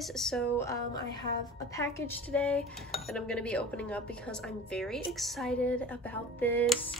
guys, so um, I have a package today that I'm gonna be opening up because I'm very excited about this.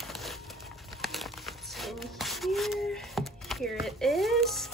It's in here. Here it is.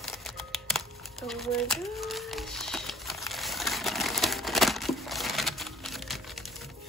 Oh my gosh.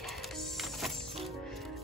Yes.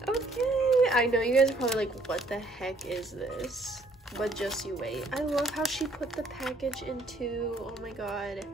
Okay, I know you guys are probably like, what the heck is this? But just you wait. I love how she put the package into, oh my god.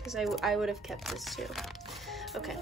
Because I, I would have kept this too. Okay.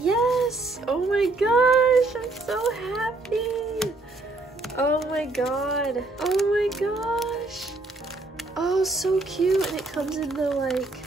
Yes! Oh my gosh, I'm so happy. Oh my god. Oh my gosh. Oh, so cute. And it comes in the like,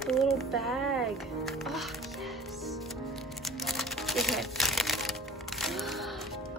the little bag. Oh, yes. Okay.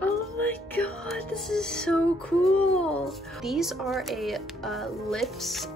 Oh my god, this is so cool. These are a uh, Lips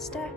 In, Instax?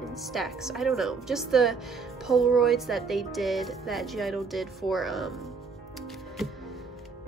Instax, I don't know. Just the Polaroids that they did, that (G)I-DLE did for um,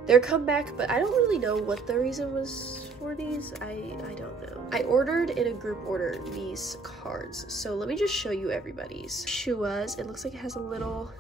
their comeback, but I don't really know what the reason was for these. I, I don't know. I ordered in a group order these cards. So let me just show you everybody's. Shua's, it looks like it has a little,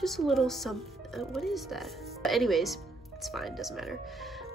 just a little some, uh, what is that? But anyways, it's fine, doesn't matter.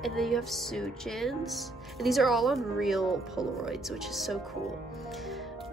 And then you have Soojin's, and these are all on real Polaroids, which is so cool.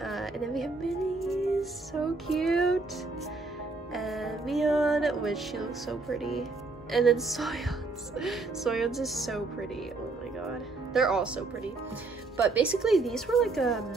Uh, and then we have Minnie's, so cute. And Miyeon, which she looks so pretty. And then Soyeon's. Soyeon's is so pretty. Oh my god. They're all so pretty. But basically these were like um,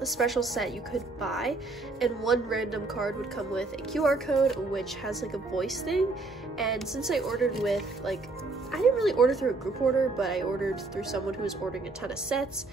a special set you could buy and one random card would come with a QR code which has like a voice thing and since I ordered with like I didn't really order through a group order but I ordered through someone who was ordering a ton of sets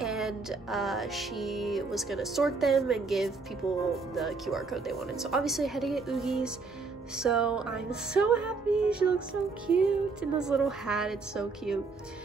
and uh, she was gonna sort them and give people the QR code they wanted so obviously I had to get Yuqi's so I'm so happy. She looks so cute in this little hat. It's so cute.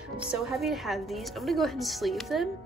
I'm so happy to have these. I'm gonna go ahead and sleeve them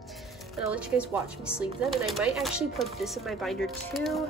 and I'll let you guys watch me sleeve them. And I might actually put this in my binder too.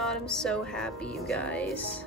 God, I'm so happy, you guys.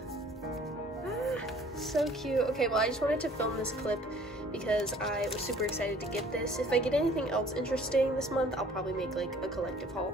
Ah, so cute. Okay, well, I just wanted to film this clip because I was super excited to get this. If I get anything else interesting this month, I'll probably make like a collective haul.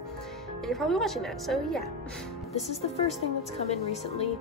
And you're probably watching that, so yeah. this is the first thing that's come in recently.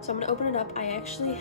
So I'm gonna open it up. I actually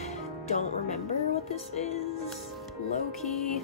don't remember what this is. Low-key.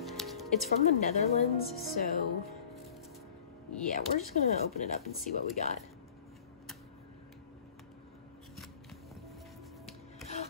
It's from the Netherlands, so yeah, we're just gonna open it up and see what we got.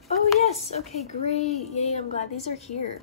Oh yes, okay, great. Yay, I'm glad these are here.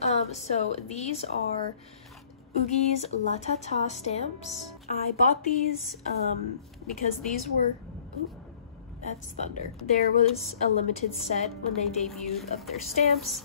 Um, so these are Yuqi's Latata stamps. I bought these um, because these were, ooh, that's thunder. There was a limited set when they debuted of their stamps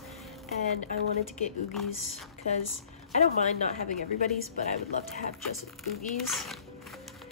and I wanted to get Yuqi's because I don't mind not having everybody's, but I would love to have just Yuqi's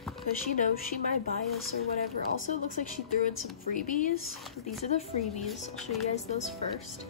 because you know she might buy us or whatever. Also looks like she threw in some freebies. These are the freebies. I'll show you guys those first.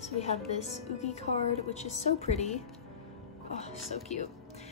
So we have this Yuqi card which is so pretty. Oh so cute.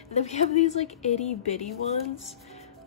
And then we have these like itty bitty ones.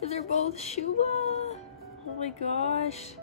And they're both shua. Oh my gosh.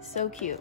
So cute.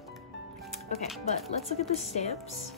Okay but let's look at the stamps.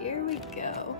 Here we go.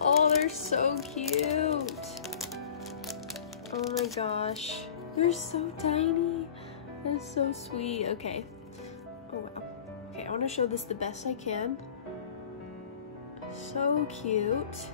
Oh they're so cute Oh my gosh. They're so tiny. That's so sweet. Okay. Oh wow. Okay, I want to show this the best I can. So cute.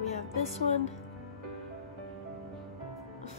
We have this one.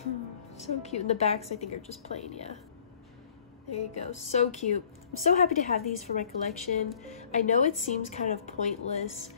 so cute. And the backs I think are just plain, yeah. There you go. So cute. I'm so happy to have these for my collection. I know it seems kind of pointless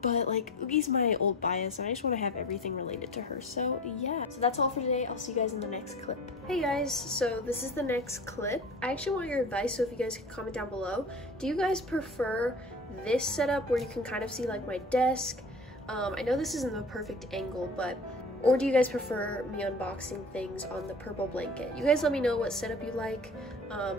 but like Yuqi's my old bias and I just want to have everything related to her so yeah. So that's all for today. I'll see you guys in the next clip. Hey guys. So this is the next clip. I actually want your advice so if you guys can comment down below. Do you guys prefer this setup where you can kind of see like my desk? Um, I know this isn't the perfect angle but or do you guys prefer me unboxing things on the purple blanket? You guys let me know what setup you like. Um,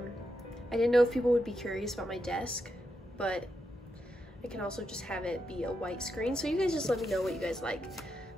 I didn't know if people would be curious about my desk but I can also just have it be a white screen. So you guys just let me know what you guys like.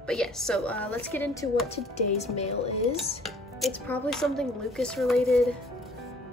But yes, so uh, let's get into what today's mail is. It's probably something Lucas related.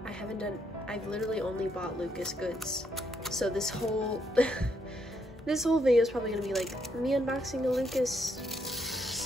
I haven't done, I've literally only bought Lucas goods. So this whole, this whole video is probably gonna be like me unboxing a Lucas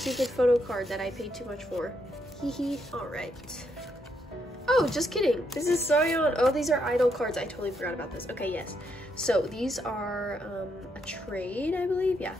stupid photo card that I paid too much for. Hee hee, all right. Oh, just kidding. This is Soyeon. Oh, these are idol cards. I totally forgot about this. Okay, yes. So these are um, a trade, I believe. Yeah.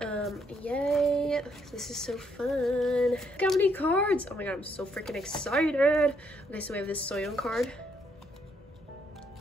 Um, yay. This is so fun. Look how many cards. Oh my god, I'm so freaking excited. Okay, so we have this Soyeon card,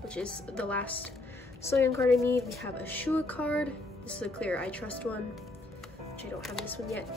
which is the last Soyeon card I need. We have a Shua card. This is a clear I Trust one, which I don't have this one yet.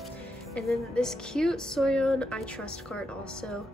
And then this cute Soyeon I Trust card also.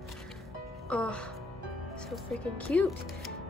Oh, so freaking cute.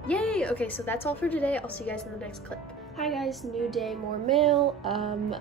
Yay! Okay, so that's all for today. I'll see you guys in the next clip. Hi guys, new day, more mail. Um,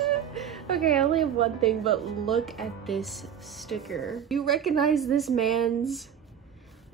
okay, I only have one thing, but look at this sticker. You recognize this man's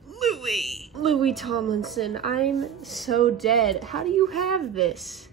Louis. Louis Tomlinson. I'm so dead. How do you have this?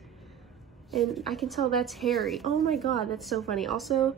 And I can tell that's Harry. Oh my god, that's so funny. Also,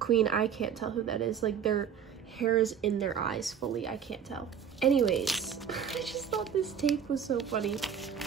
Queen, I can't tell who that is. Like, their hair is in their eyes fully. I can't tell. Anyways, I just thought this tape was so funny,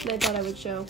and I thought I would show.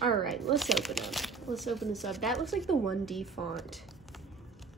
All right, let's open up. Let's open this up. That looks like the 1D font.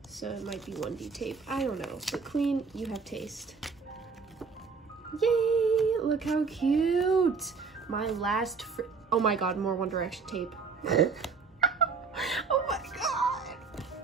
So it might be 1D tape. I don't know. But Queen, you have taste. Yay! Look how cute! My last Oh my god, more One Direction tape. oh my god!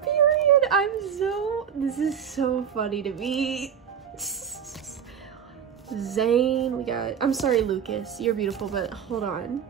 Period! I'm so... This is so funny to me. Zayn, we got... I'm sorry, Lucas. You're beautiful, but hold on.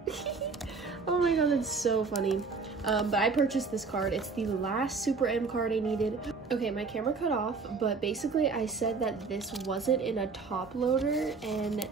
oh my god, that's so funny. Um, but I purchased this card. It's the last Super M card I needed. Okay, my camera cut off, but basically I said that this wasn't in a top loader, and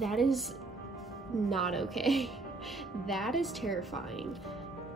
that is not okay. that is terrifying.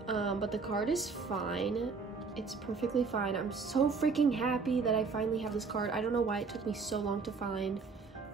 Um, but the card is fine. It's perfectly fine. I'm so freaking happy that I finally have this card. I don't know why it took me so long to find.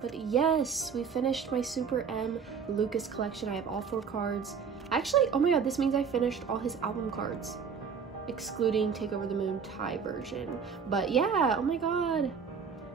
But yes, we finished my Super M Lucas collection. I have all four cards. Actually, oh my god, this means I finished all his album cards. Excluding Take Over the Moon Thai version. But yeah, oh my god.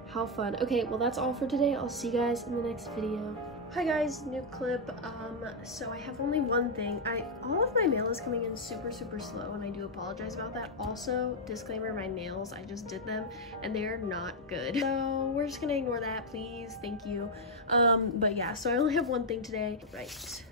How fun. Okay, well that's all for today. I'll see you guys in the next video. Hi guys, new clip. Um, so I have only one thing. I all of my mail is coming in super super slow and I do apologize about that. Also, disclaimer, my nails, I just did them and they're not good. So we're just gonna ignore that, please. Thank you. Um, but yeah, so I only have one thing today. Right.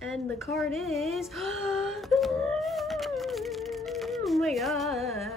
And the card is Oh my god.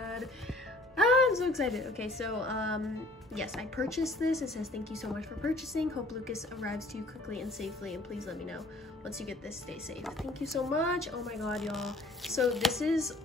Ah, I'm so excited. Okay, so um yes, I purchased this. It says, thank you so much for purchasing. Hope Lucas arrives to you quickly and safely. And please let me know once you get this, stay safe. Thank you so much. Oh my God, y'all. So this is,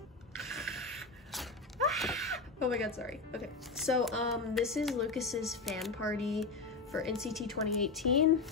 oh my God, sorry. Okay, so um, this is Lucas's fan party for NCT 2018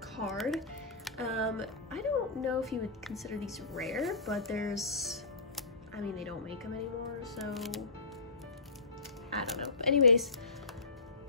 card. Um, I don't know if you would consider these rare, but there's, I mean, they don't make them anymore, so I don't know. But anyways,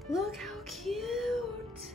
Look how cute.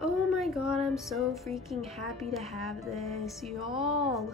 Oh my god, I'm so freaking happy to have this, y'all.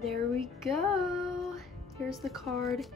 There we go. Here's the card.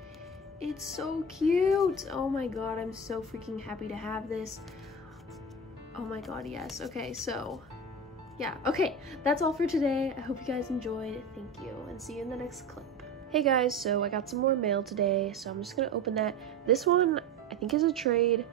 It's so cute. Oh my god, I'm so freaking happy to have this. Oh my god, yes. Okay, so yeah. Okay, that's all for today. I hope you guys enjoyed. Thank you, and see you in the next clip. Hey guys, so I got some more mail today, so I'm just gonna open that. This one, I think is a trade.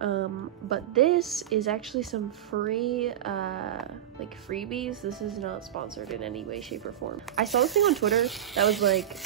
Um, but this is actually some free, uh, like freebies. This is not sponsored in any way, shape, or form. I saw this thing on Twitter that was like,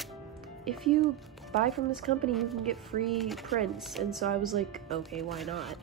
if you buy from this company, you can get free prints. And so I was like, okay, why not?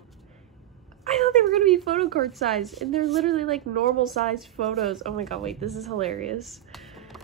I thought they were gonna be photo card size, and they're literally like normal sized photos. Oh my god, wait, this is hilarious.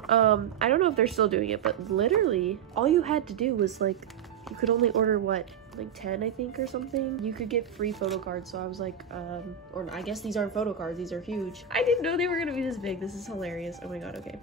Um, I don't know if they're still doing it, but literally, all you had to do was like, you could only order what like 10 I think or something? You could get free photo cards so I was like um or I guess these aren't photo cards these are huge. I didn't know they were gonna be this big. This is hilarious. Oh my god okay.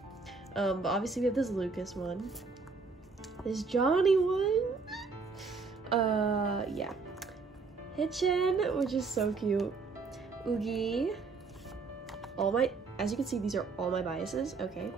Um but obviously we have this Lucas one. This Johnny one. Uh yeah. Haechan which is so cute. Yuqi. All my, as you can see, these are all my biases. Okay.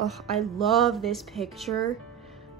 Oh, I love this picture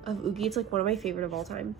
of Yuqi. It's like one of my favorite of all time.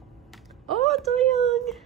Oh, Taeyong.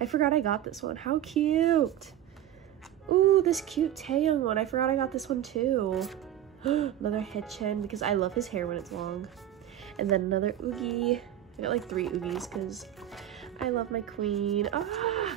I forgot I got this one. How cute. Ooh, this cute Taeyong one. I forgot I got this one too. another Haechan because I love his hair when it's long. And then another Yuqi. I got like three Yuqis because I love my queen. Ah!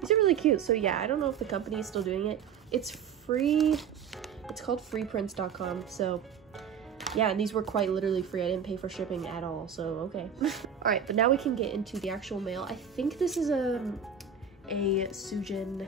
These are really cute. So yeah, I don't know if the company is still doing it. It's free. It's called freeprints.com. So yeah, and these were quite literally free. I didn't pay for shipping at all, so okay. all right, but now we can get into the actual mail. I think this is a, a Sujin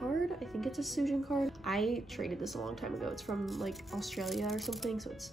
card. I think it's a Sujin card. I traded this a long time ago. It's from like Australia or something, so it's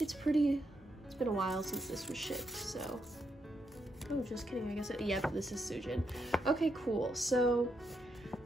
it's pretty, it's been a while since this was shipped, so. Oh, just kidding, I guess, it, yep, this is Sujin. Okay, cool, so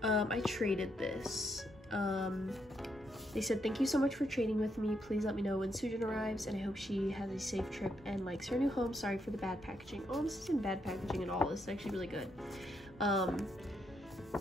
um, I traded this. Um, they said, thank you so much for trading with me. Please let me know when Sujin arrives, and I hope she has a safe trip and likes her new home. Sorry for the bad packaging. Oh, this isn't bad packaging at all. This is actually really good. Um,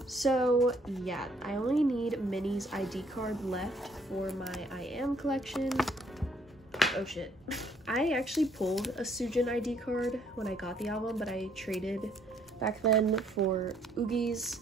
so yeah, I only need Minnie's ID card left for my I Am collection. Oh shit. I actually pulled a Sujin ID card when I got the album, but I traded back then for Yuqi's.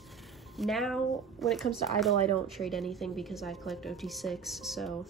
Now, when it comes to Idol, I don't trade anything because I collect OT6, so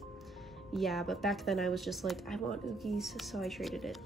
yeah, but back then I was just like, I want Yuqi's, so I traded it.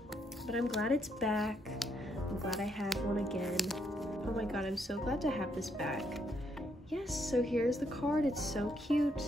But I'm glad it's back. I'm glad I have one again. Oh my god, I'm so glad to have this back. Yes, so here's the card. It's so cute.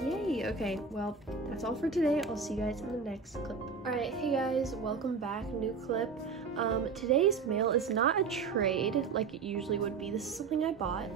Yay! Okay, well, that's all for today. I'll see you guys in the next clip. Alright, hey guys, welcome back. New clip. Um, today's mail is not a trade like it usually would be. This is something I bought.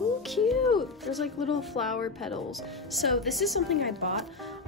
Ooh, cute! There's like little flower petals. So this is something I bought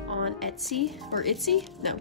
on Etsy, or Etsy? No.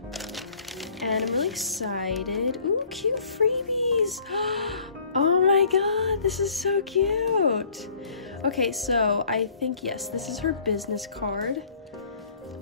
And I'm really excited. Ooh, cute freebies! Oh my god, this is so cute. Okay, so I think, yes, this is her business card.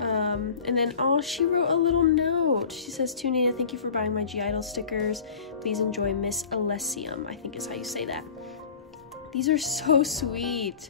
Um, and then, oh, she wrote a little note. She says, Tunina, thank you for buying my (G)I-DLE stickers. Please enjoy Miss Elysium, I think is how you say that. These are so sweet.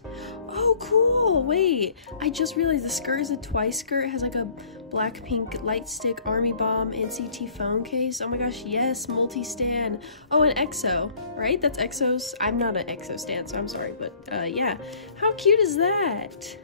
Oh, cool. Wait, I just realized the skirt is a twice skirt. It has like a Blackpink light stick army bomb NCT phone case. Oh my gosh, yes, multi-stand. Oh, an EXO, right? That's EXO's. I'm not an EXO stand, so I'm sorry, but uh, yeah. How cute is that?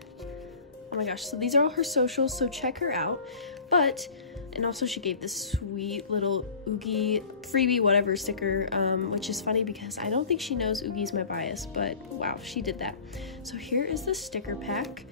Oh my gosh, so these are all her socials, so check her out. But and also she gave this sweet little Yuqi freebie whatever sticker, um, which is funny because I don't think she knows Yuqi's my bias, but wow, she did that. So here is the sticker pack.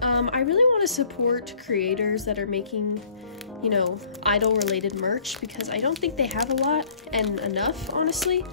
Um, I really want to support creators that are making you know, idol related merch because I don't think they have a lot and enough, honestly.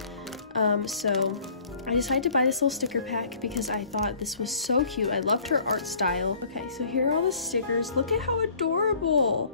Um, so I decided to buy this little sticker pack because I thought this was so cute. I loved her art style. Okay, so here are all the stickers. Look at how adorable.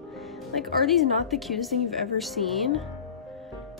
Like, are these not the cutest thing you've ever seen?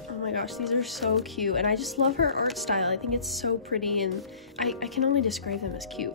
Oh my gosh, these are so cute. And I just love her art style. I think it's so pretty and I, I can only describe them as cute.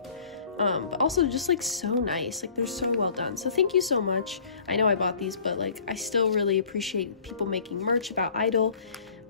Um, but also just like so nice. Like they're so well done. So thank you so much. I know I bought these, but like I still really appreciate people making merch about Idol.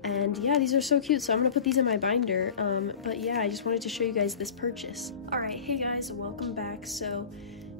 And yeah, these are so cute. So I'm gonna put these in my binder. Um, but yeah, I just wanted to show you guys this purchase. All right, hey guys, welcome back. So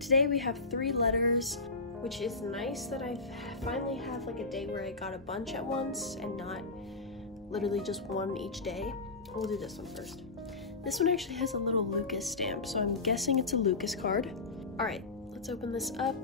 today we have three letters which is nice that I finally have like a day where I got a bunch at once and not literally just one each day. We'll do this one first. This one actually has a little Lucas stamp, so I'm guessing it's a Lucas card. All right, let's open this up.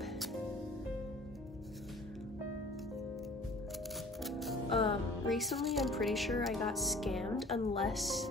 Um, recently, I'm pretty sure I got scammed unless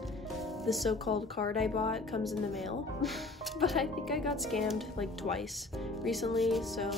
the so-called card I bought comes in the mail. but I think I got scammed like twice recently, so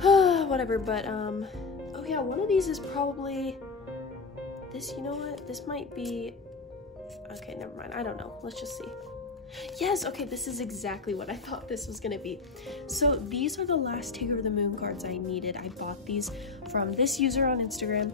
whatever, but, um, oh yeah, one of these is probably, this, you know what, this might be, okay, never mind, I don't know, let's just see. Yes, okay, this is exactly what I thought this was gonna be. So these are the last Take Over the Moon cards I needed. I bought these from this user on Instagram.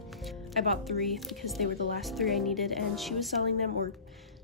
I bought three because they were the last three I needed and she was selling them, or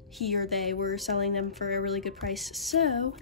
he or they were selling them for a really good price. So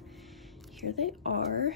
here they are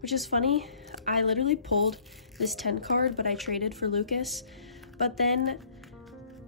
which is funny. I literally pulled this 10 card, but I traded for Lucas. But then,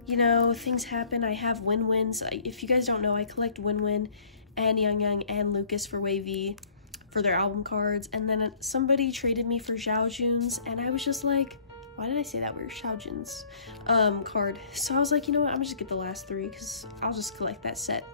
you know, things happen. I have win-wins. If you guys don't know, I collect win-win, and Yangyang and Lucas for WayV for their album cards. And then somebody traded me for Xiaojun's, and I was just like, why did I say that weird? Xiaojun's um, card. So I was like, you know what? I'm just gonna get the last three because I'll just collect that set.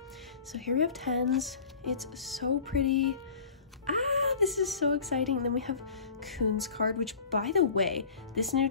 So here we have Ten's. It's so pretty. Ah, this is so exciting. Then we have Kun's card, which by the way, this new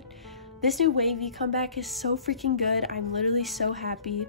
this new WayV comeback is so freaking good. I'm literally so happy.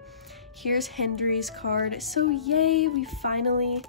Here's Hendery's card. So yay, we finally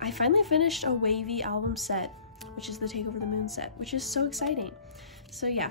I finally finished a WayV album set, which is the Take Over the Moon set, which is so exciting. So yeah.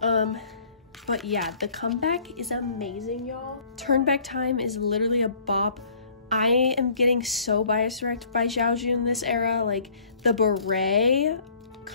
Um but yeah, the comeback is amazing, y'all. Turn back time is literally a bop. I am getting so bias directed by Xiaojun this era. Like the beret,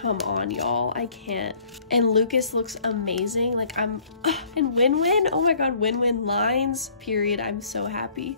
come on, y'all. I can't. And Lucas looks amazing. Like I'm, uh, and Win Win. Oh my God, Win Win lines. Period. I'm so happy.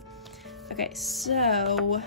Okay, so.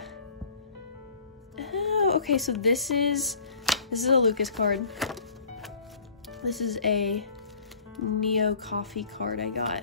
Oh, okay. So this is this is a Lucas card. This is a Neo coffee card I got.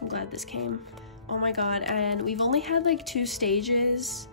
I'm glad this came. Oh my god, and we've only had like two stages,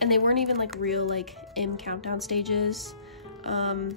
and they weren't even like real like M countdown stages um,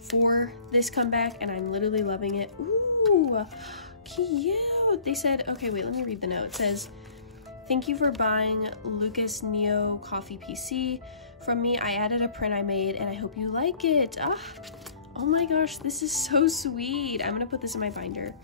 for this comeback, and I'm literally loving it. Ooh, cute. They said, okay, wait, let me read the note. It says, Thank you for buying Lucas Neo Coffee PC from me. I added a print I made, and I hope you like it. Ah, Oh my gosh, this is so sweet. I'm gonna put this in my binder.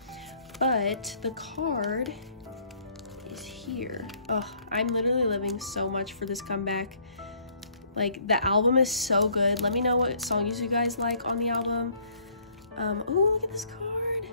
But the card is here. Oh, I'm literally living so much for this comeback. Like, the album is so good. Let me know what songs you guys like on the album. Um, oh, look at this card.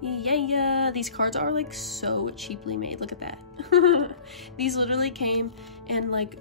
Yeah, yeah. These cards are like so cheaply made. Look at that. These literally came in like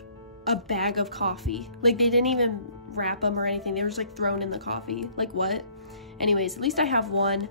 a bag of coffee. Like, they didn't even wrap them or anything. They were just like thrown in the coffee. Like what? Anyways, at least I have one.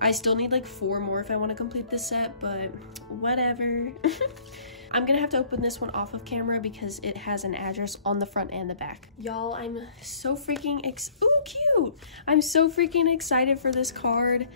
I still need like four more if I want to complete this set, but whatever. I'm gonna have to open this one off of camera because it has an address on the front and the back. Y'all, I'm so freaking ex- Ooh, cute! I'm so freaking excited for this card.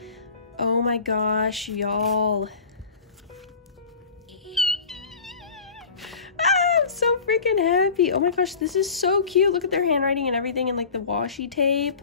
Oh my gosh, y'all. Ah, I'm so freaking happy. Oh my gosh, this is so cute. Look at their handwriting and everything and like the washi tape.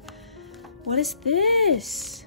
What is this?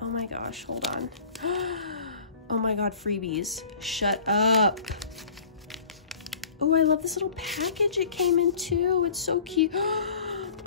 Oh my gosh, hold on. Oh, Oh my god, freebies. Shut up. Oh, I love this little package it came in too. It's so cute.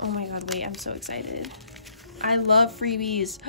Oh my god, wait, I'm so excited. I love freebies.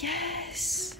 Yes.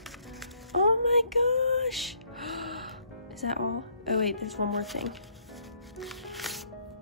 Oh my gosh. Is that all? Oh wait, there's one more thing.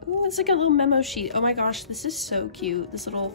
Ooh, it's like a little memo sheet. Oh my gosh, this is so cute. This little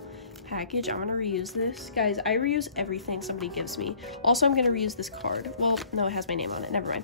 package. I'm gonna reuse this. Guys, I reuse everything somebody gives me. Also, I'm gonna reuse this card. Well, no, it has my name on it. Never mind.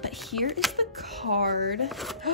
But here is the card.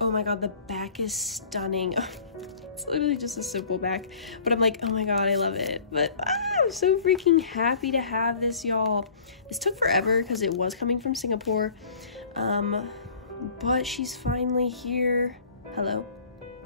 Oh my god, the back is stunning. it's literally just a simple back. But I'm like, oh my god, I love it. But ah, I'm so freaking happy to have this, y'all. This took forever because it was coming from Singapore. Um, but she's finally here. Hello?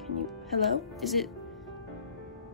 Can you, hello? Is it,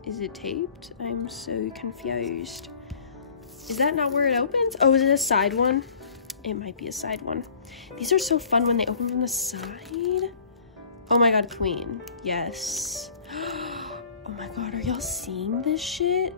is it taped? I'm so confused. Is that not where it opens? Oh, is it a side one? It might be a side one. These are so fun when they open from the side. Oh my god, queen. Yes. Oh my god, are y'all seeing this shit?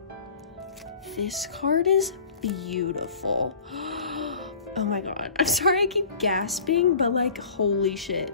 This card is beautiful. Oh my god. I'm sorry I keep gasping, but like, holy shit.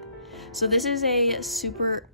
So this is a super,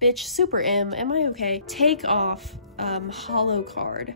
bitch, super M, am I okay? Take off um, holo card.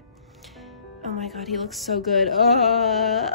Oh my god, he looks so good. Uh,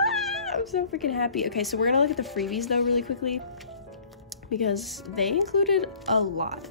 I'm so freaking happy. Okay, so we're gonna look at the freebies though really quickly because they included a lot.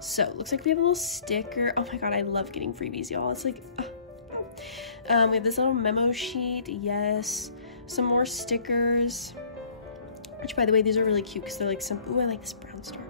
So looks like we have a little sticker. Oh my god, I love getting freebies, y'all. It's like, uh, um, we have this little memo sheet. Yes some more stickers which by the way these are really cute because they're like some ooh i like this brown star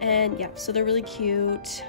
and yeah so they're really cute.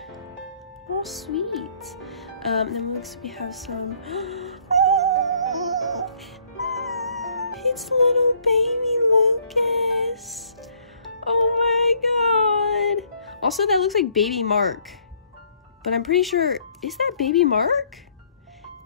Oh sweet. Um then looks we have some oh, it's little baby lucas. Oh my god. Also that looks like baby mark but i'm pretty sure is that baby mark?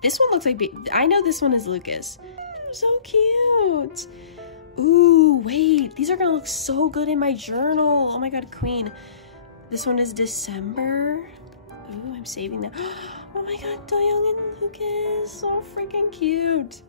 This one looks like i know this one is lucas. So cute. Ooh, wait. These are gonna look so good in my journal. Oh my god, queen. This one is December. Ooh, I'm saving that. Oh my god, Doyoung and Lucas. So freaking cute.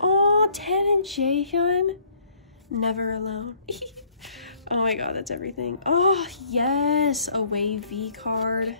Oh, Ten and Jaehyun. Never alone. oh my god, that's everything. Oh, yes. A WayV card.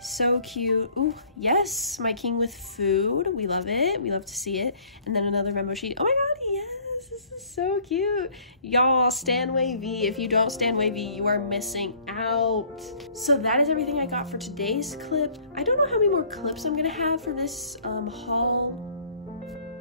So cute. Ooh, yes. My king with food. We love it. We love to see it. And then another memo sheet. Oh my god, yes. This is so cute. Y'all, stand WayV. If you don't stand WayV, you are missing out. So that is everything I got for today's clip. I don't know how many more clips I'm gonna have for this um, haul,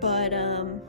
but um,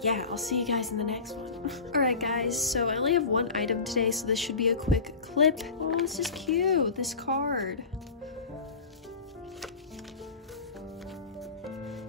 yeah, I'll see you guys in the next one. Alright guys, so I only have one item today, so this should be a quick clip. Oh, this is cute, this card.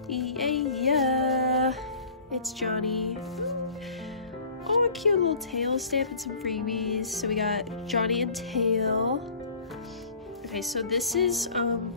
Yeah, yeah, it's Johnny. Oh, a cute little tail stamp and some freebies. So we got Johnny and Tail. Okay, so this is um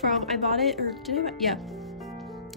from I bought it or did I buy, yeah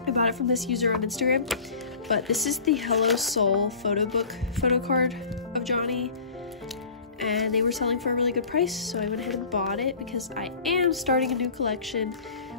I bought it from this user on Instagram but this is the Hello Soul photo book photo card of Johnny and they were selling for a really good price so I went ahead and bought it because I am starting a new collection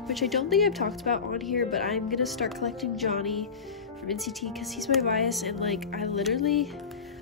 which I don't think I've talked about on here but I'm gonna start collecting Johnny from NCT because he's my bias and like I literally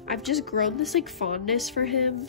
I've just grown this like fondness for him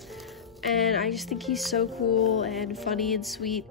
and I just think he's so cool and funny and sweet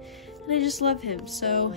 and I just love him. So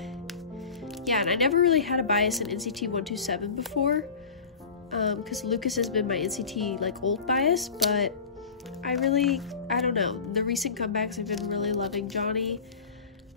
yeah, and I never really had a bias in NCT 127 before because um, Lucas has been my NCT like old bias, but I really, I don't know, the recent comebacks I've been really loving Johnny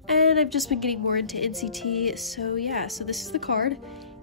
and I've just been getting more into NCT. So yeah, so this is the card.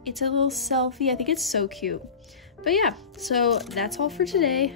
It's a little selfie. I think it's so cute. But yeah, so that's all for today.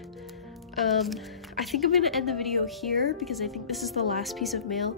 Um, I think I'm to end the video here because I think this is the last piece of mail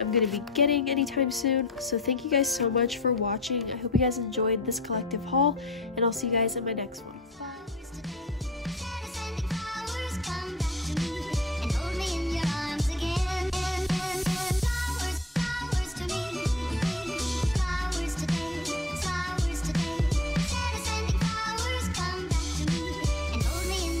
I'm to be getting anytime soon. So thank you guys so much for watching. I hope you guys enjoyed this collective haul and I'll see you guys in my next one.